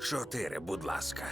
Чотири, будь ласка.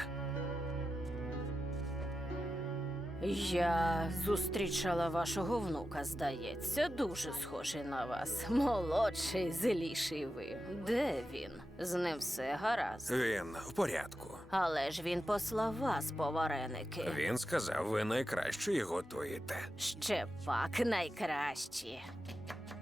Я зустрічала вашого внука, здається, дуже схожий на вас. Молодший, зліший ви. Де він? З ним все гаразд. Він в порядку. Але ж він послав вас по вареники. Він сказав, ви найкраще їх готуєте. Ще пак найкращі.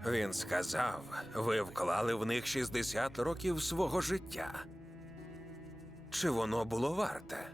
Він сказав, ви вклали в них 60 років свого життя. Чи воно було варте?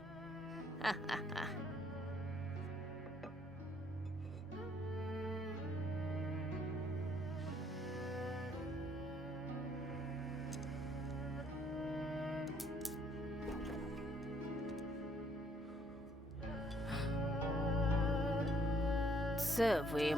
Це ви